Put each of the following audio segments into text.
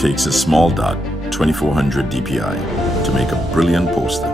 takes a small dot, 2400 dpi, to make a brilliant poster.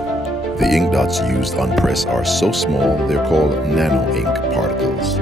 The ink dots used on press are so small they're called nano ink particles.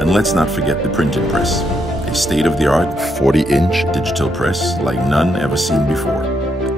And let's not forget the printing press, a state-of-the-art 40-inch digital press like none ever seen before.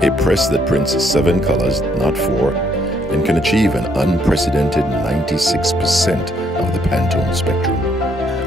A press that prints seven colors, not four, and can achieve an unprecedented 96% of the Pantone spectrum.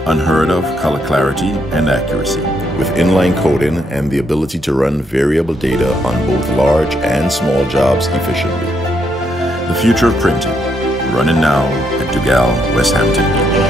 Unheard of color clarity and accuracy. With inline coding and the ability to run variable data on both large and small jobs efficiently. The future of printing, running now at Duggal, West Hampton Beach.